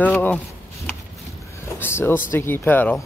Still, still sticky paddle.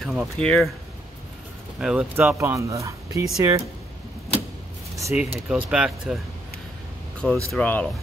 Come up here. I lift up on the piece here. See, it goes back to closed throttle.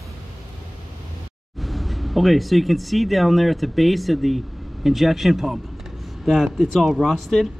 Okay, so you can see down there at the base of the injection pump that it's all rusted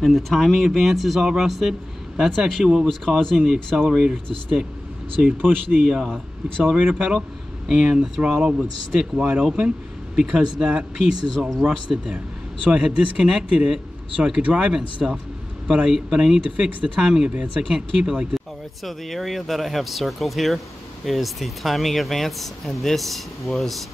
and the timing advance is all rusted. That's actually what was causing the accelerator to stick. So you'd push the uh, accelerator pedal and the throttle would stick wide open because that piece is all rusted there. So I had disconnected it so I could drive it and stuff, but I but I need to fix the timing advance. I can't keep it like this. All right, so the area that I have circled here is the timing advance and this was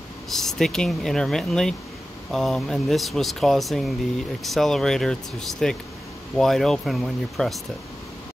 sticking intermittently um, and this was causing the accelerator to stick wide open when you pressed it.